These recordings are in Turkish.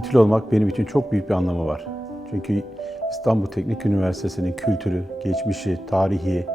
İTÜ'lü olmak benim için çok büyük bir anlamı var. Çünkü İstanbul Teknik Üniversitesi'nin kültürü, geçmişi, tarihi,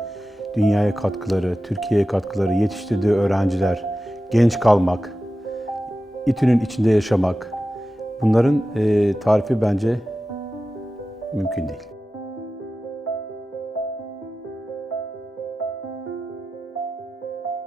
dünyaya katkıları, Türkiye'ye katkıları, yetiştirdiği öğrenciler, genç kalmak, İTÜ'nün içinde yaşamak, bunların e, tarifi bence mümkün değil.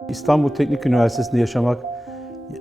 İstanbul Teknik Üniversitesi'nde yaşamak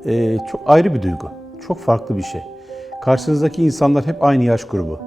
e, çok ayrı bir duygu. Çok farklı bir şey. Karşınızdaki insanlar hep aynı yaş grubu.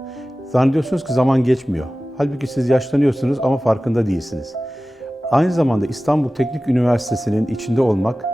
Zannediyorsunuz ki zaman geçmiyor. Halbuki siz yaşlanıyorsunuz ama farkında değilsiniz. Aynı zamanda İstanbul Teknik Üniversitesi'nin içinde olmak,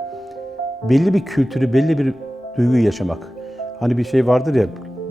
belli bir kültürü, belli bir duyguyu yaşamak. Hani bir şey vardır ya,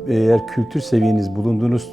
eğer kültür seviyeniz bulunduğunuz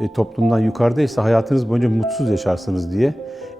e, toplumdan yukarıdaysa hayatınız boyunca mutsuz yaşarsınız diye.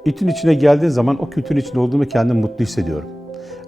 İTÜ'nün içine geldiğin zaman o kültürün içinde olduğumu kendimi mutlu hissediyorum.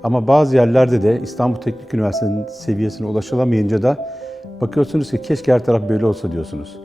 Ama bazı yerlerde de İstanbul Teknik Üniversitesi'nin seviyesine ulaşılamayınca da bakıyorsunuz ki keşke her taraf böyle olsa diyorsunuz.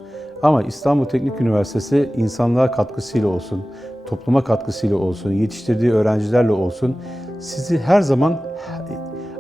Ama İstanbul Teknik Üniversitesi insanlığa katkısıyla olsun, topluma katkısıyla olsun, yetiştirdiği öğrencilerle olsun sizi her zaman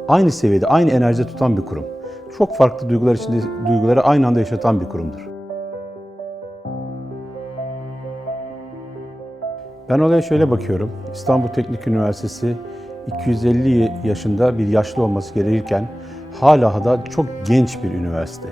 aynı seviyede, aynı enerjide tutan bir kurum. Çok farklı duygular içinde duyguları aynı anda yaşatan bir kurumdur. Ben olaya şöyle bakıyorum. İstanbul Teknik Üniversitesi 250 yaşında bir yaşlı olması gerekirken hala da çok genç bir üniversite.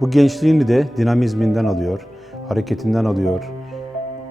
Bu gençliğini de dinamizminden alıyor, hareketinden alıyor,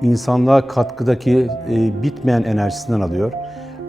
insanlığa katkıdaki e, bitmeyen enerjisinden alıyor.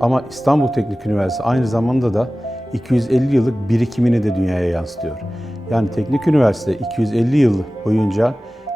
Ama İstanbul Teknik Üniversitesi aynı zamanda da 250 yıllık birikimini de dünyaya yansıtıyor. Yani Teknik Üniversite 250 yıl boyunca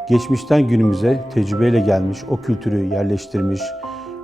geçmişten günümüze tecrübeyle gelmiş, o kültürü yerleştirmiş,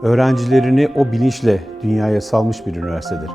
öğrencilerini o bilinçle dünyaya salmış bir üniversitedir.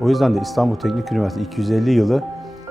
O yüzden de İstanbul Teknik Üniversitesi 250 yılı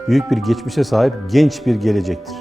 büyük bir geçmişe sahip genç bir gelecektir.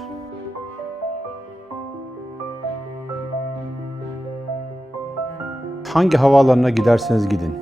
Hangi havaalanına giderseniz gidin,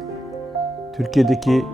Türkiye'deki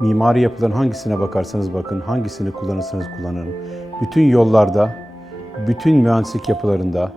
mimari yapıların hangisine bakarsanız bakın, hangisini kullanırsanız kullanın, bütün yollarda, bütün mühendislik yapılarında,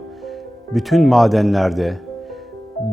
bütün madenlerde,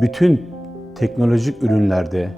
bütün teknolojik ürünlerde,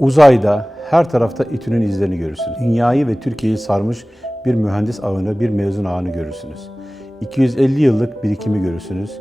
uzayda, her tarafta İTÜ'nün izlerini görürsünüz. Dünyayı ve Türkiye'yi sarmış bir mühendis ağını, bir mezun ağını görürsünüz. 250 yıllık birikimi görürsünüz.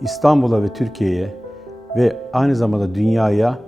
İstanbul'a ve Türkiye'ye ve aynı zamanda dünyaya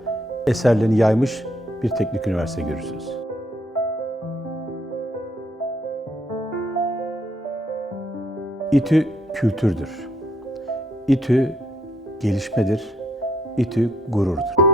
eserlerini yaymış bir teknik üniversite görürsünüz. İTÜ kültürdür. İTÜ gelişmedir. İTÜ gururdur.